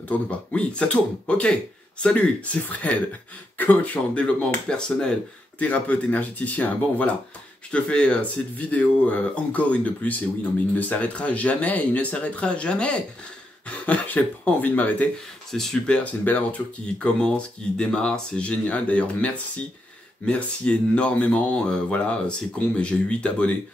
Ça tourne pas? Oui, ça tourne. Ok. Salut, c'est Fred, coach en développement personnel, thérapeute énergéticien. Bon, voilà. Je te fais euh, cette vidéo euh, encore une de plus. Et oui, non, mais il ne s'arrêtera jamais. Il ne s'arrêtera jamais. J'ai pas envie de m'arrêter. C'est super. C'est une belle aventure qui commence, qui démarre. C'est génial. D'ailleurs, merci. Merci énormément. Euh, voilà, c'est con, mais j'ai 8 abonnés.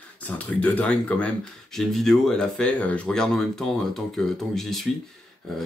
C'est un truc de dingue quand même. J'ai une vidéo, elle a fait, je regarde en même temps tant que, tant que j'y suis.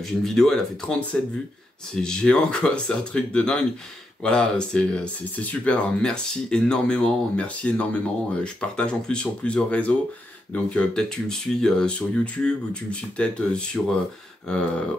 J'ai une vidéo, elle a fait 37 vues c'est géant quoi, c'est un truc de dingue. Voilà, c'est super. Merci énormément, merci énormément. Euh, je partage en plus sur plusieurs réseaux. Donc euh, peut-être tu me suis euh, sur YouTube ou tu me suis peut-être sur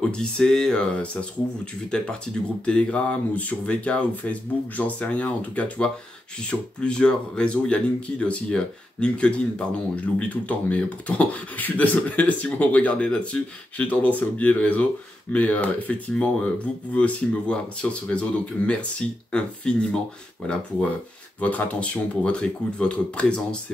Odyssée, ça se trouve, ou tu fais peut-être partie du groupe Telegram ou sur VK ou Facebook, j'en sais rien. En tout cas, tu vois, je suis sur plusieurs réseaux. Il y a LinkedIn aussi, LinkedIn, pardon, je l'oublie tout le temps, mais pourtant, je suis désolé si vous regardez là-dessus, j'ai tendance à oublier le réseau. Mais euh, effectivement, euh, vous pouvez aussi me voir sur ce réseau. Donc merci infiniment voilà, pour euh, votre attention, pour votre écoute, votre présence. C'est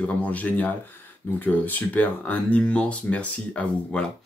vraiment génial. Donc super, un immense merci à vous. Voilà.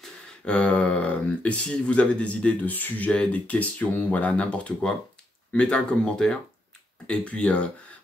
et si vous avez des idées de sujets, des questions, voilà, n'importe quoi, mettez un commentaire. Et puis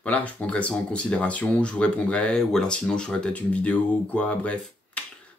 voilà, je prendrai ça en considération, je vous répondrai, ou alors sinon je ferai peut-être une vidéo ou quoi, bref,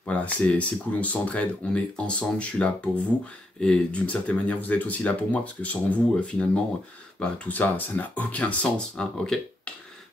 voilà, c'est cool, on s'entraide, on est ensemble, je suis là pour vous. Et d'une certaine manière, vous êtes aussi là pour moi, parce que sans vous, euh, finalement, euh, bah, tout ça, ça n'a aucun sens, hein, ok?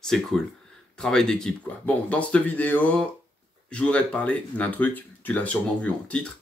C'est cool. Travail d'équipe, quoi. Bon, dans cette vidéo, je voudrais te parler d'un truc, tu l'as sûrement vu en titre,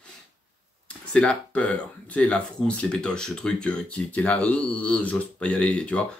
c'est la peur. Tu sais, la frousse, les pétoches, ce truc euh, qui, qui, est là, j'ose pas y aller, tu vois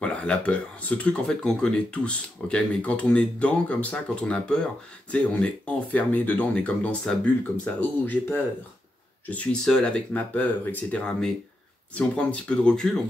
voilà, la peur. Ce truc en fait qu'on connaît tous, ok? Mais quand on est dedans comme ça, quand on a peur, tu sais, on est enfermé dedans, on est comme dans sa bulle, comme ça. Oh, j'ai peur. Je suis seul avec ma peur, etc. Mais si on prend un petit peu de recul, on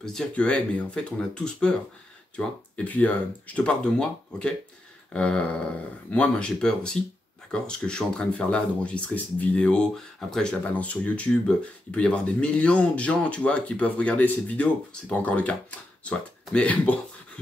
peut se dire que, hey, mais en fait, on a tous peur, tu vois? Et puis, euh, je te parle de moi, ok? Euh, Moi, moi, j'ai peur aussi, d'accord? Ce que je suis en train de faire là, d'enregistrer cette vidéo. Après, je la balance sur YouTube. Il peut y avoir des millions de gens, tu vois, qui peuvent regarder cette vidéo. C'est pas encore le cas soit. Mais bon,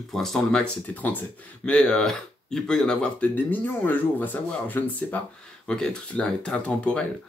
pour l'instant, le max, c'était 37. Mais euh, il peut y en avoir peut-être des millions un jour, on va savoir, je ne sais pas. Ok, tout cela est intemporel.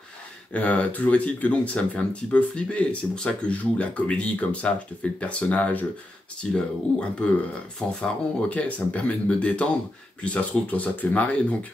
Euh, toujours est-il que donc ça me fait un petit peu flipper. C'est pour ça que je joue la comédie comme ça. Je te fais le personnage style euh, ou un peu fanfaron. Ok, ça me permet de me détendre. Puis ça se trouve, toi, ça te fait marrer. Donc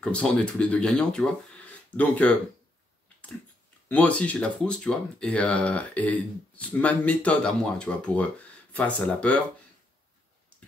comme ça, on est tous les deux gagnants, tu vois. Donc moi aussi, j'ai la frousse, tu vois. Et, et ma méthode à moi, tu vois, pour face à la peur,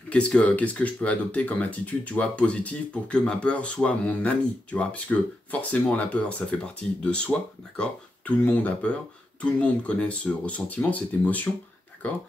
qu'est-ce que, qu'est-ce que je peux adopter comme attitude, tu vois, positive pour que ma peur soit mon ami, tu vois, puisque forcément la peur, ça fait partie de soi, d'accord? Tout le monde a peur, tout le monde connaît ce ressentiment, cette émotion, d'accord?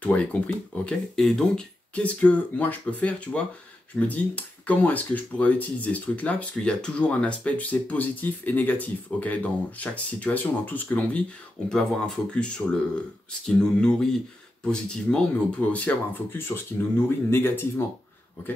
Toi y compris, ok? Et donc, qu'est-ce que moi je peux faire, tu vois? Je me dis, comment est-ce que je pourrais utiliser ce truc-là? Puisqu'il y a toujours un aspect, tu sais, positif et négatif, ok? Dans chaque situation, dans tout ce que l'on vit, on peut avoir un focus sur le, ce qui nous nourrit positivement, mais on peut aussi avoir un focus sur ce qui nous nourrit négativement. Ok?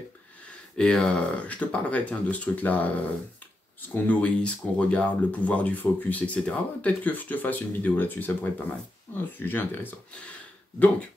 Et euh, je te parlerai tiens, de ce truc-là, euh, ce qu'on nourrit, ce qu'on regarde, le pouvoir du focus, etc. Peut-être que je te fasse une vidéo là-dessus, ça pourrait être pas mal. Un sujet intéressant. Donc,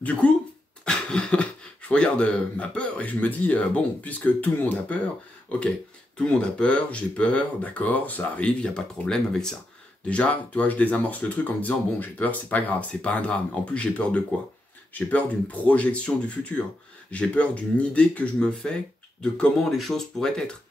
du coup, je regarde euh, ma peur et je me dis, bon, puisque tout le monde a peur, ok, tout le monde a peur, j'ai peur, d'accord, ça arrive, il n'y a pas de problème avec ça. Déjà, tu je désamorce le truc en me disant bon, j'ai peur, c'est pas grave, c'est pas un drame. En plus, j'ai peur de quoi? J'ai peur d'une projection du futur. J'ai peur d'une idée que je me fais de comment les choses pourraient être.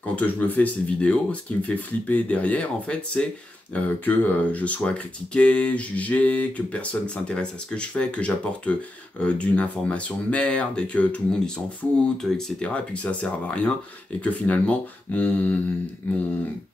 Quand je me fais ces vidéos, ce qui me fait flipper derrière, en fait, c'est euh, que euh, je sois critiqué, jugé, que personne s'intéresse à ce que je fais, que j'apporte euh, d'une information de merde et que tout le monde s'en fout, etc. Et puis que ça sert à rien et que finalement mon,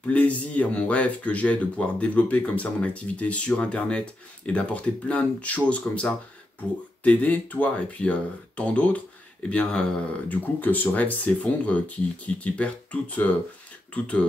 plaisir, mon rêve que j'ai de pouvoir développer comme ça mon activité sur Internet et d'apporter plein de choses comme ça pour t'aider, toi et puis tant d'autres, eh bien du coup que ce rêve s'effondre, qui, qui, qui, perd toute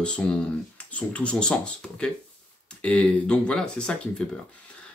son, son, tout son sens. ok? Et donc voilà, c'est ça qui me fait peur.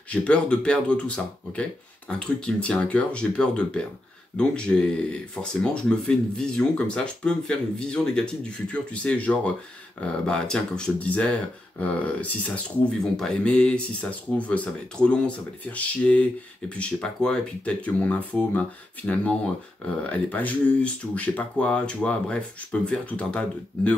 J'ai peur de perdre tout ça, ok? Un truc qui me tient à cœur, j'ai peur de le perdre. Donc j'ai forcément, je me fais une vision comme ça, je peux me faire une vision négative du futur, tu sais, genre, euh, bah tiens, comme je te disais, euh, si ça se trouve, ils vont pas aimer, si ça se trouve, ça va être trop long, ça va les faire chier, et puis je sais pas quoi, et puis peut-être que mon info, ben, finalement, euh, elle est pas juste, ou je sais pas quoi, tu vois, bref, je peux me faire tout un tas de nœuds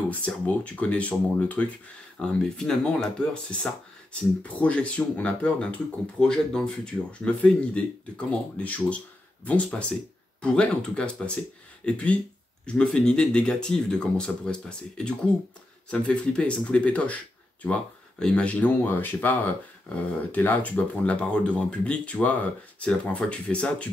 au cerveau, tu connais sûrement le truc, hein, mais finalement, la peur, c'est ça, c'est une projection, on a peur d'un truc qu'on projette dans le futur. Je me fais une idée de comment les choses vont se passer, pourrait en tout cas se passer. Et puis, je me fais une idée négative de comment ça pourrait se passer. Et du coup, ça me fait flipper, ça me fout les pétoches, tu vois. Euh, imaginons, euh, je sais pas, euh, tu es là, tu dois prendre la parole devant un public, tu vois, c'est la première fois que tu fais ça, tu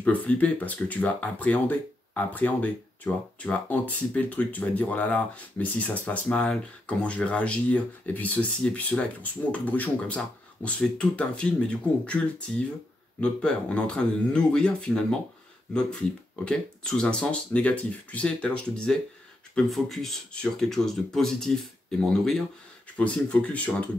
peux flipper parce que tu vas appréhender, appréhender, tu vois. Tu vas anticiper le truc, tu vas te dire, oh là là, mais si ça se passe mal, comment je vais réagir, et puis ceci, et puis cela, et puis on se montre le bruchon comme ça. On se fait tout un film, et du coup, on cultive notre peur. On est en train de nourrir finalement notre flip, ok? Sous un sens négatif. Tu sais, tout à l'heure je te disais, je peux me focus sur quelque chose de positif et m'en nourrir. Je peux aussi me focus sur un truc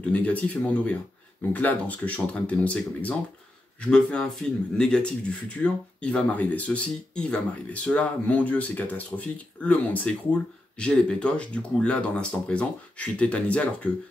de négatif et m'en nourrir. Donc là, dans ce que je suis en train de t'énoncer comme exemple, je me fais un film négatif du futur, il va m'arriver ceci, il va m'arriver cela, mon Dieu, c'est catastrophique, le monde s'écroule, j'ai les pétoches, du coup là, dans l'instant présent, je suis tétanisé alors que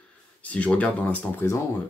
si je regarde dans l'instant présent, euh,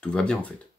tout va bien en fait.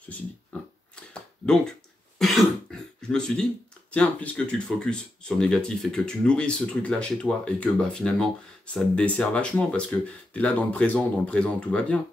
Ceci dit. Hein. Donc, je me suis dit, tiens, puisque tu te focuses sur le négatif et que tu nourris ce truc-là chez toi et que bah, finalement ça te dessert vachement parce que tu es là dans le présent, dans le présent tout va bien,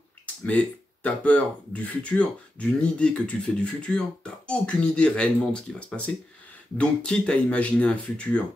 mais tu as peur du futur, d'une idée que tu fais du futur, tu aucune idée réellement de ce qui va se passer. Donc, quitte à imaginer un futur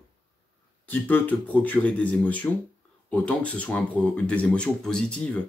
qui peut te procurer des émotions, autant que ce soit des émotions positives,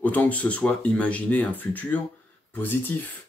autant que ce soit imaginer un futur positif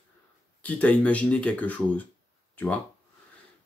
quitte à imaginer quelque chose. Tu vois.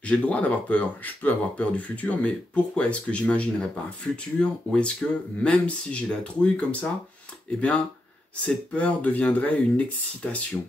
J'ai le droit d'avoir peur, je peux avoir peur du futur, mais pourquoi est-ce que j'imaginerais pas un futur où est-ce que, même si j'ai la trouille comme ça, eh bien, cette peur deviendrait une excitation?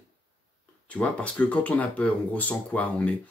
Tu vois Parce que quand on a peur, on ressent quoi? On est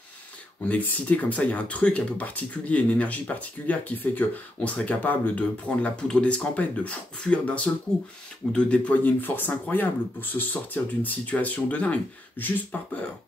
on est excité comme ça, il y a un truc un peu particulier, une énergie particulière qui fait que on serait capable de prendre la poudre d'escampette, de fuir d'un seul coup, ou de déployer une force incroyable pour se sortir d'une situation de dingue, juste par peur.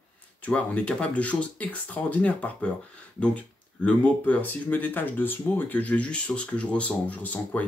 Tu vois, on est capable de choses extraordinaires par peur. Donc, le mot peur, si je me détache de ce mot et que je vais juste sur ce que je ressens, je ressens quoi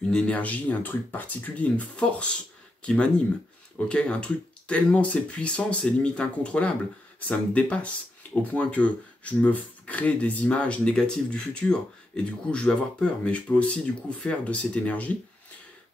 une, énergie, un truc particulier, une force qui m'anime. Ok? Un truc tellement c'est puissant, c'est limite incontrôlable. Ça me dépasse au point que je me crée des images négatives du futur et du coup je vais avoir peur. Mais je peux aussi du coup faire de cette énergie,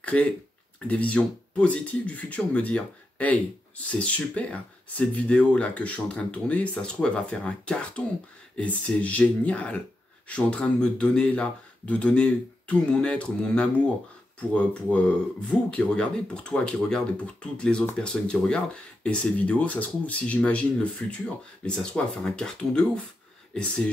créer des visions positives du futur, me dire hey c'est super cette vidéo là que je suis en train de tourner, ça se trouve elle va faire un carton et c'est génial. Je suis en train de me donner là, de donner tout mon être, mon amour pour, euh, pour euh, vous qui regardez, pour toi qui regardes et pour toutes les autres personnes qui regardent. Et ces vidéos, ça se trouve, si j'imagine le futur, mais ça se trouve à faire un carton de ouf. Et c'est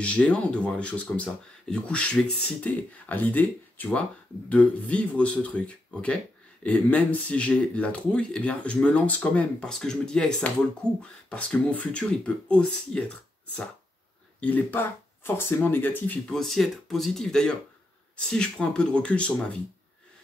géant de voir les choses comme ça. Et du coup, je suis excité à l'idée, tu vois, de vivre ce truc, ok? Et même si j'ai la trouille, eh bien, je me lance quand même parce que je me dis, hey, ça vaut le coup, parce que mon futur, il peut aussi être ça. Il n'est pas forcément négatif, il peut aussi être positif. D'ailleurs, si je prends un peu de recul sur ma vie,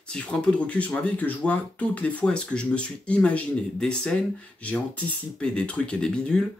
si je prends un peu de recul sur ma vie, que je vois toutes les fois est-ce que je me suis imaginé des scènes, j'ai anticipé des trucs et des bidules,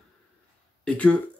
et que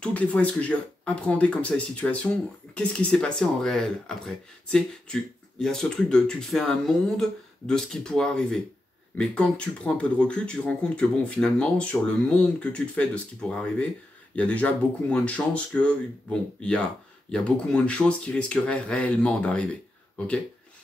toutes les fois est-ce que j'ai appréhendé comme ça les situations, qu'est-ce qui s'est passé en réel après? Tu sais, il y a ce truc de tu te fais un monde de ce qui pourrait arriver. Mais quand tu prends un peu de recul, tu te rends compte que bon, finalement, sur le monde que tu te fais de ce qui pourrait arriver, il y a déjà beaucoup moins de chances que, bon, il y a, il y a beaucoup moins de choses qui risqueraient réellement d'arriver. Ok?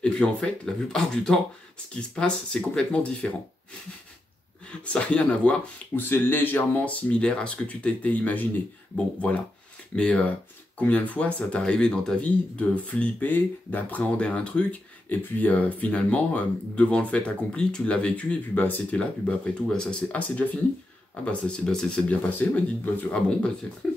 Et puis en fait, la plupart du temps, ce qui se passe, c'est complètement différent. ça n'a rien à voir, ou c'est légèrement similaire à ce que tu t'étais imaginé. Bon, voilà. Mais euh, combien de fois ça t'est arrivé dans ta vie de flipper, d'appréhender un truc, et puis euh, finalement, euh, devant le fait accompli, tu l'as vécu, et puis bah c'était là, puis bah après tout, bah, ça c'est... Ah, c'est déjà fini? Ah bah ça c'est bah, bien passé, bah, dites, bah, ah bon, bah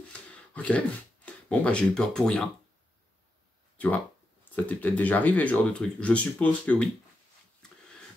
ok. Bon, bah j'ai eu peur pour rien. Tu vois? Ça t'est peut-être déjà arrivé, ce genre de truc. Je suppose que oui.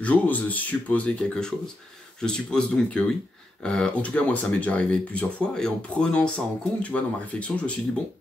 J'ose supposer quelque chose. Je suppose donc que oui. Euh, en tout cas, moi, ça m'est déjà arrivé plusieurs fois. Et en prenant ça en compte, tu vois, dans ma réflexion, je me suis dit, bon,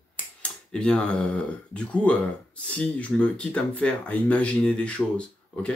eh bien, euh, du coup, euh, si je me quitte à me faire, à imaginer des choses, ok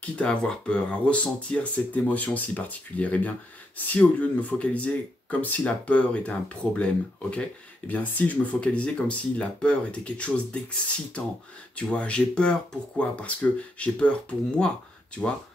Quitte à avoir peur, à ressentir cette émotion si particulière, eh bien, si au lieu de me focaliser comme si la peur était un problème, ok? Eh bien, si je me focalisais comme si la peur était quelque chose d'excitant, tu vois, j'ai peur, pourquoi? Parce que j'ai peur pour moi, tu vois?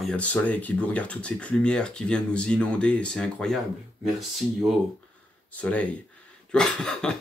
Il y a le soleil qui nous regarde toute cette lumière qui vient nous inonder, c'est incroyable. Merci, oh, soleil. Tu vois?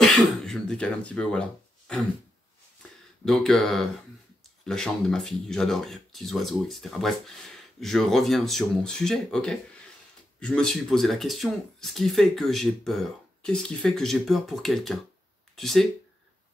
Je me décale un petit peu, voilà. Donc, euh, la chambre de ma fille, j'adore, il y a petits oiseaux, etc. Bref, je reviens sur mon sujet, ok? Je me suis posé la question, ce qui fait que j'ai peur, qu'est-ce qui fait que j'ai peur pour quelqu'un? Tu sais,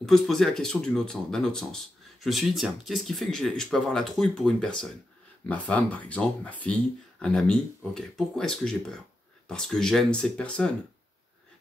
on peut se poser la question d'un autre, sens. Je me suis dit, tiens, qu'est-ce qui fait que je peux avoir la trouille pour une personne? Ma femme, par exemple, ma fille, un ami, ok. Pourquoi est-ce que j'ai peur? Parce que j'aime cette personne.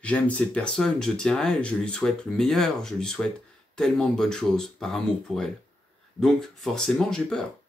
J'aime cette personne, je tiens à elle, je lui souhaite le meilleur, je lui souhaite tellement de bonnes choses par amour pour elle. Donc forcément, j'ai peur.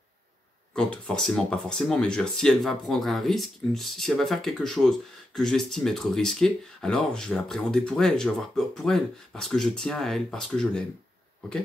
Quand forcément, pas forcément, mais si elle va prendre un risque, si elle va faire quelque chose que j'estime être risqué, alors je vais appréhender pour elle, je vais avoir peur pour elle, parce que je tiens à elle, parce que je l'aime. Ok?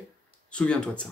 Souviens-toi de ça.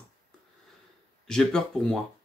J'ai peur pour moi.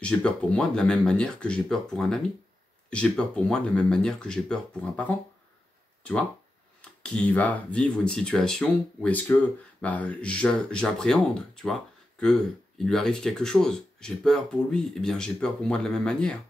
J'ai peur pour moi de la même manière que j'ai peur pour un ami. J'ai peur pour moi de la même manière que j'ai peur pour un parent. Tu vois? Qui va vivre une situation où est-ce que bah, j'appréhende, tu vois, qu'il lui arrive quelque chose. J'ai peur pour lui. Eh bien, j'ai peur pour moi de la même manière.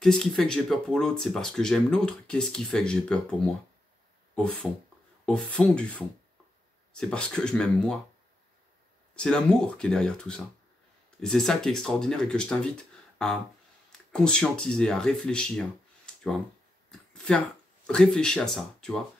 Qu'est-ce qui fait que j'ai peur pour l'autre? C'est parce que j'aime l'autre. Qu'est-ce qui fait que j'ai peur pour moi? Au fond. Au fond du fond. C'est parce que je m'aime moi. C'est l'amour qui est derrière tout ça. Et c'est ça qui est extraordinaire et que je t'invite à conscientiser, à réfléchir, tu vois. Faire réfléchir à ça, tu vois.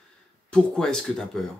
Pourquoi est-ce que tu as peur?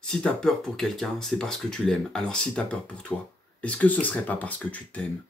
Si tu as peur pour quelqu'un, c'est parce que tu l'aimes. Alors si tu as peur pour toi, est-ce que ce serait pas parce que tu t'aimes?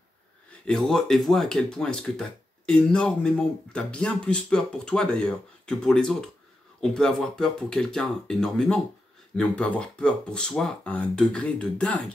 Et, et vois à quel point est-ce que tu as énormément, tu as bien plus peur pour toi d'ailleurs que pour les autres. On peut avoir peur pour quelqu'un énormément, mais on peut avoir peur pour soi à un degré de dingue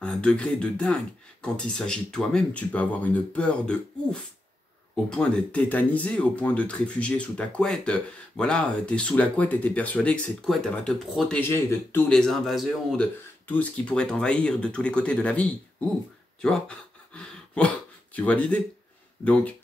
un degré de dingue. Quand il s'agit de toi-même, tu peux avoir une peur de ouf, au point d'être tétanisé, au point de te réfugier sous ta couette. Voilà, tu es sous la couette et tu es persuadé que cette couette va te protéger de tous les invasions, de tout ce qui pourrait t'envahir de tous les côtés de la vie. Ouh, tu vois? Tu vois l'idée Donc,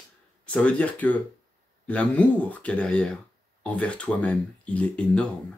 ça veut dire que l'amour qu'il y a derrière, envers toi-même, il est énorme.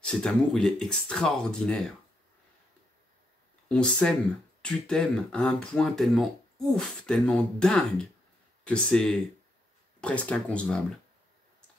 Cet amour, il est extraordinaire on s'aime, tu t'aimes à un point tellement ouf, tellement dingue, que c'est presque inconcevable.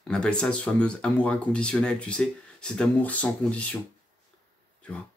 On appelle ça ce fameux amour inconditionnel, tu sais, cet amour sans condition. Tu vois?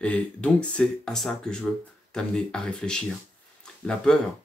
Et donc, c'est à ça que je veux t'amener à réfléchir. La peur,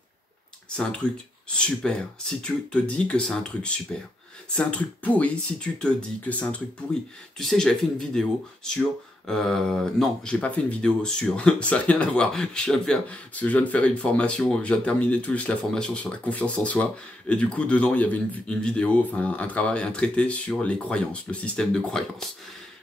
c'est un truc super si tu te dis que c'est un truc super. C'est un truc pourri si tu te dis que c'est un truc pourri. Tu sais, j'avais fait une vidéo sur euh, non, j'ai pas fait une vidéo sur, ça n'a rien à voir. Je viens de faire, parce que je viens de faire une formation, je viens de terminer tout juste la formation sur la confiance en soi, et du coup dedans il y avait une, vidéo, enfin un travail, un traité sur les croyances, le système de croyances.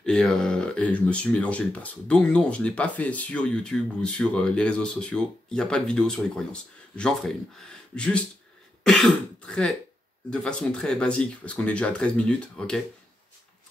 Et, euh, et je me suis mélangé les pinceaux. Donc non, je n'ai pas fait sur YouTube ou sur euh, les réseaux sociaux, il n'y a pas de vidéo sur les croyances. J'en ferai une. Juste très, de façon très basique, parce qu'on est déjà à 13 minutes, ok?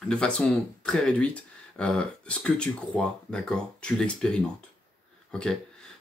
De façon très réduite, euh, ce que tu crois, d'accord, tu l'expérimentes. Ok?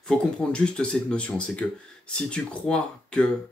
Faut comprendre juste cette notion, c'est que si tu crois que...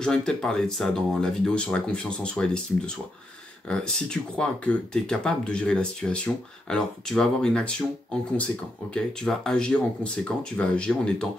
J'en ai peut-être parlé de ça dans la vidéo sur la confiance en soi et l'estime de soi. Euh, si tu crois que tu es capable de gérer la situation, alors tu vas avoir une action en conséquent, ok? Tu vas agir en conséquent, tu vas agir en étant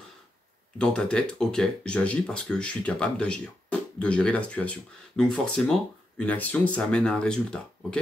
dans ta tête, ok, j'agis parce que je suis capable d'agir, de gérer la situation. Donc forcément, une action, ça amène à un résultat, ok?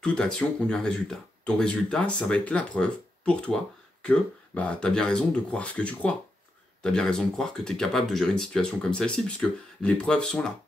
Toute action conduit à un résultat. Ton résultat, ça va être la preuve pour toi que bah, tu as bien raison de croire ce que tu crois. Tu as bien raison de croire que tu es capable de gérer une situation comme celle-ci, puisque les preuves sont là.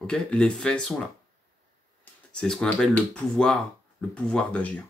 ok? Les faits sont là. C'est ce qu'on appelle le pouvoir, le pouvoir d'agir.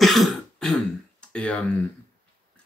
et, euh,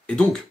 et, donc,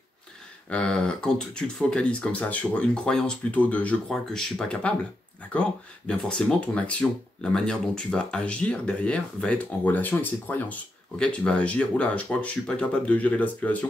euh, quand tu te focalises comme ça sur une croyance plutôt de je crois que je ne suis pas capable, D'accord eh Bien forcément, ton action, la manière dont tu vas agir derrière, va être en relation avec cette croyance. Ok Tu vas agir, oula, je crois que je suis pas capable de gérer la situation.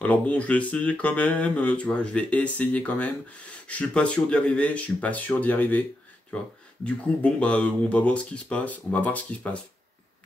Alors bon, je vais essayer quand même, tu vois, je vais essayer quand même. Je suis pas sûr d'y arriver, je suis pas sûr d'y arriver, tu vois. Du coup, bon, bah, on va voir ce qui se passe, on va voir ce qui se passe.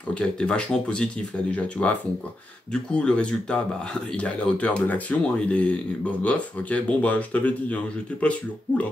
Ok, t'es vachement positif là déjà, tu vois, à fond quoi. Du coup, le résultat, bah, il est à la hauteur de l'action, hein, il est bof bof, ok. Bon, bah, je t'avais dit, hein, j'étais pas sûr, oula.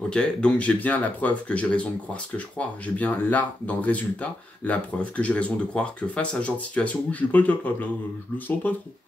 Ok Donc j'ai bien la preuve que j'ai raison de croire ce que je crois. J'ai bien là, dans le résultat, la preuve que j'ai raison de croire que face à ce genre de situation où je suis pas capable, hein, je le sens pas trop.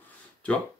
Tu vois?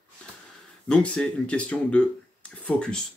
Donc c'est une question de focus.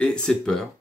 Et cette peur,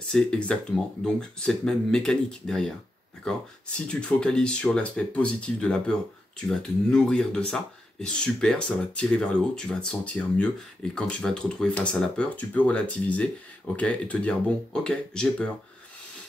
c'est exactement donc cette même mécanique derrière. D'accord? Si tu te focalises sur l'aspect positif de la peur, tu vas te nourrir de ça. Et super, ça va te tirer vers le haut, tu vas te sentir mieux. Et quand tu vas te retrouver face à la peur, tu peux relativiser, et te dire, bon, ok, j'ai peur.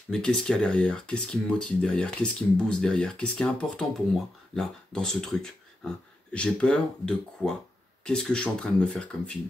Mais qu'est-ce qu'il y a derrière? Qu'est-ce qui me motive derrière? Qu'est-ce qui me booste derrière? Qu'est-ce qui est important pour moi, là, dans ce truc hein? J'ai peur de quoi? Qu'est-ce que je suis en train de me faire comme film?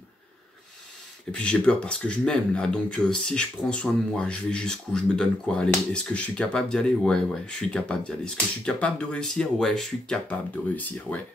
Et puis j'ai peur parce que je m'aime là, donc euh, si je prends soin de moi, je vais jusqu'où, je me donne quoi? Allez, est-ce que je suis capable d'y aller? Ouais, ouais, je suis capable d'y aller. Est-ce que je suis capable de réussir? Ouais, je suis capable de réussir, ouais.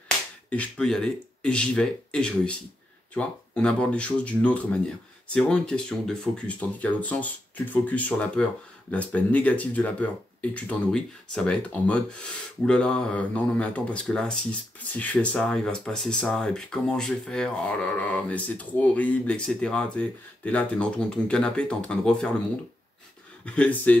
Et je peux y aller, et j'y vais, et je réussis. Tu vois? On aborde les choses d'une autre manière. C'est vraiment une question de focus, tandis qu'à l'autre sens, tu te focuses sur la peur, l'aspect négatif de la peur, et tu t'en nourris, ça va être en mode oulala, là là, euh, non, non, mais attends, parce que là, si, si je fais ça, il va se passer ça, et puis comment je vais faire? Oh là là, mais c'est trop horrible, etc. T'es es là, t'es dans ton, ton canapé, t'es en train de refaire le monde, et c'est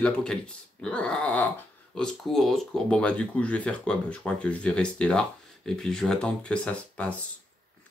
l'apocalypse. Ah, au secours, au secours. Bon, bah, du coup, je vais faire quoi? Bah, Je crois que je vais rester là, et puis je vais attendre que ça se passe.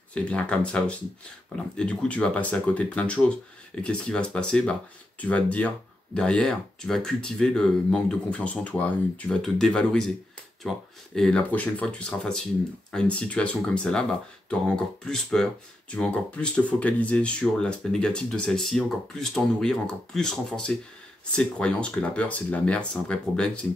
C'est bien comme ça aussi. Voilà. Et du coup, tu vas passer à côté de plein de choses. Et qu'est-ce qui va se passer? Bah, tu vas te dire, derrière, tu vas cultiver le manque de confiance en toi, tu vas te dévaloriser, tu vois. Et la prochaine fois que tu seras face à une situation comme celle-là, bah, tu auras encore plus peur, tu vas encore plus te focaliser sur l'aspect négatif de celle-ci, encore plus t'en nourrir, encore plus renforcer cette croyance que la peur, c'est de la merde, c'est un vrai problème, c'est une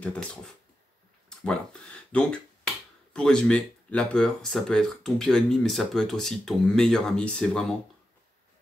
catastrophe. Voilà. Donc, pour résumer, la peur, ça peut être ton pire ennemi, mais ça peut être aussi ton meilleur ami. C'est vraiment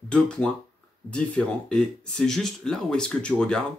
deux points différent. Et c'est juste là où est-ce que tu regardes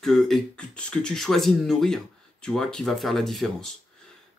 que, et ce que tu choisis de nourrir, tu vois, qui va faire la différence.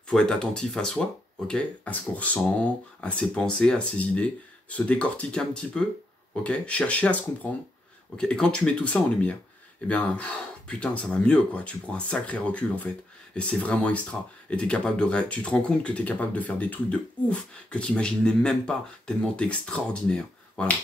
faut être attentif à soi, ok, à ce qu'on ressent, à ses pensées, à ses idées, se décortiquer un petit peu, ok, chercher à se comprendre, ok. Et quand tu mets tout ça en lumière, eh bien, putain, ça va mieux, quoi. Tu prends un sacré recul, en fait. Et c'est vraiment extra. Et es capable de, tu te rends compte que tu es capable de faire des trucs de ouf que tu n'imaginais même pas, tellement tu es extraordinaire. Voilà.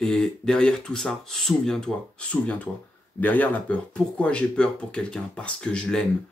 Et derrière tout ça, souviens-toi, souviens-toi, derrière la peur. Pourquoi j'ai peur pour quelqu'un? Parce que je l'aime.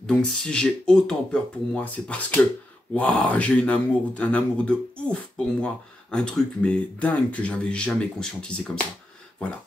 Donc si j'ai autant peur pour moi, c'est parce que waouh, j'ai un amour, un amour de ouf pour moi, un truc mais dingue que j'avais jamais conscientisé comme ça. Voilà.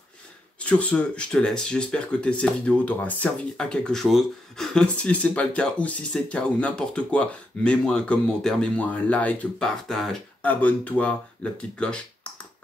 Sur ce, je te laisse. J'espère que cette vidéo t'aura servi à quelque chose. si c'est pas le cas ou si c'est le cas ou n'importe quoi, mets-moi un commentaire, mets-moi un like, partage, abonne-toi, la petite cloche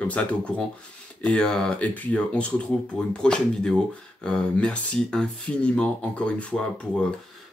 comme ça, tu es au courant. Et, euh, et puis, euh, on se retrouve pour une prochaine vidéo. Euh, merci infiniment, encore une fois, pour,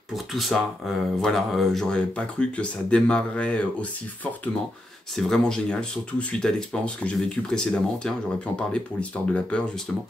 pour tout ça. voilà, j'aurais pas cru que ça démarrerait aussi fortement. C'est vraiment génial, surtout suite à l'expérience que j'ai vécue précédemment. Tiens, j'aurais pu en parler pour l'histoire de la peur, justement.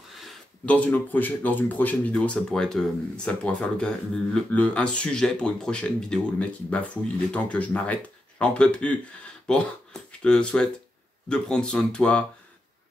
Dans une, autre prochaine, dans une prochaine vidéo, ça pourrait être, ça faire le, le, un sujet pour une prochaine vidéo. Le mec, il bafouille, il est temps que je m'arrête. J'en peux plus. Bon, je te souhaite de prendre soin de toi.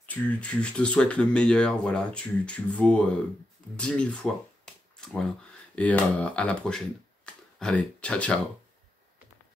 Tu, tu, je te souhaite le meilleur, voilà, tu, tu le vaux euh, dix mille fois. Voilà. Et euh, à la prochaine. Allez, ciao ciao